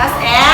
us F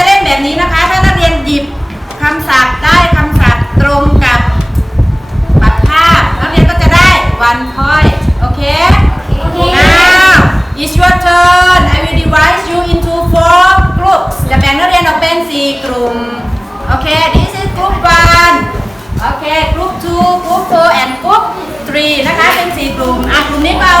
นะคะเป็นสี่กลุ่มอะกลุ่มนี้ก็เอา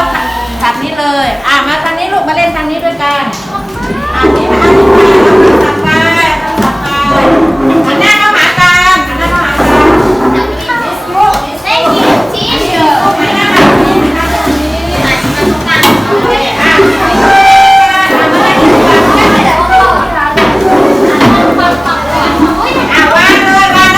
จัดนี้เลย อะมาทางนี้ลูกมาเล่นทางนี้ด้วยกันอะนี่มา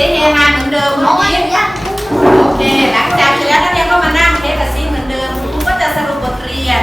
สมเสเฮฮาเหมือนเดิมเมื่อกี้โอเคหลังจากเสร็จแล้วนักเรียนก็มานั่งเทสกับซีเหมือนเดิมครูก็จะสรุปบทเรียน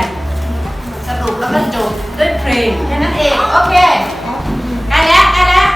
สรุปแล้วก็จบด้วยเพลงแค่นั้นเองโอเคใกล้แล้วใกล้แล้ว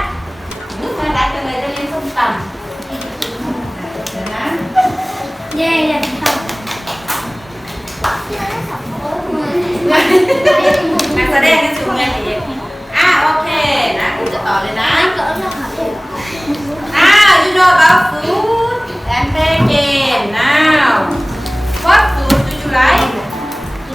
อุ๊ยน่ารักจังเลยจะเรียนส้มตำเดี๋ยวนะเย่เย่ทนักแสดง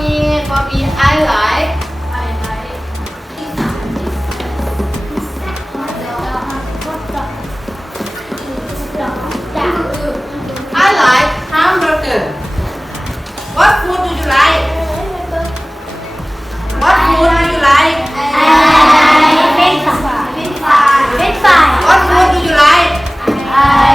มีก็มีไอหล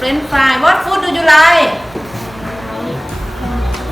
French fries what food do you like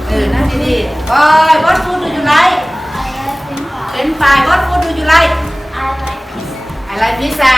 เออนั่งดีๆ boy what food do you like I like French fries French fries what food do you like like pizza I like pizza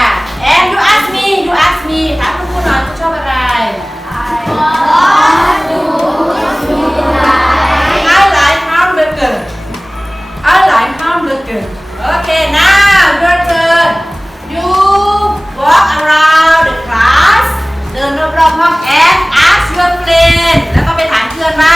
and you ask me you ask me ถามคุณครูหน่อยคุณชอบอะไร I like I like hamburger I like hamburger okay now your turn you walk around the class เดิ นรอบๆห้อง and ask your friend แล้วก็ไปถามเพื่อนว่า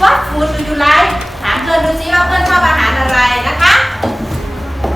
what food do you like ถามเพื่อนดูซิว่าเพื่อนชอบอาหารอะไรนะคะ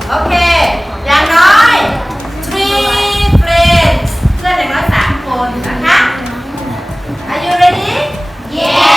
โอเค อย่างน้อย three friends เพื่อนอย่างน้อยสามคนนะคะ Are you ready Yes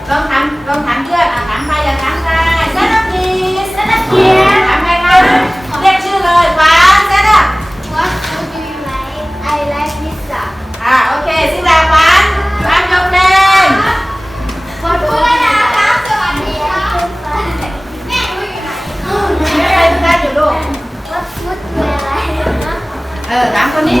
อถามคนนี้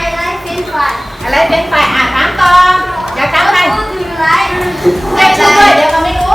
I like French fries I like French fries อ่ะถามต่ออยากถามใคร Who do you like ได้ชื่อด้วยเดี๋ยวเขาไม่รู้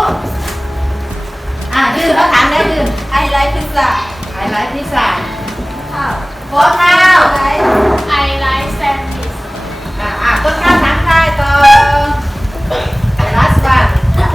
อ่ะยืนเขาถามได้ยืน I like pizza I like pizza ข้าวโค้ดข้าว I like sandwich อ่ะอ่ะโค้ดข้าวถามใครต่อ last one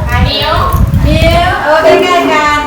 ใคร Milk มิวเออใกล้ๆกัน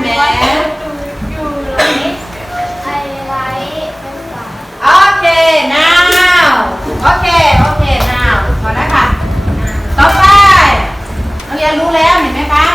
รียนรู้แล้วเห็นไหมคะ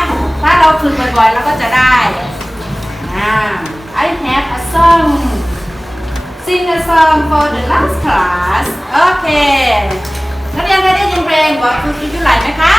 ถ้าเราฝึกบ่อยๆเราก็จะได้อ่า I have a song sing a song for the last class โอเคนักเรียนเคยได้ยินเพลงบอกคุณยูไหลไหมคะ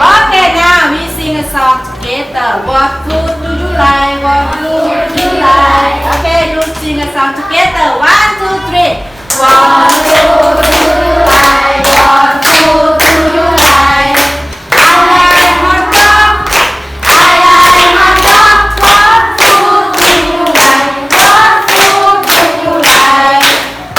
โอเค now we sing a song together What food do you like What food do you like Okay you sing a song together One two three What food do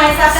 a esa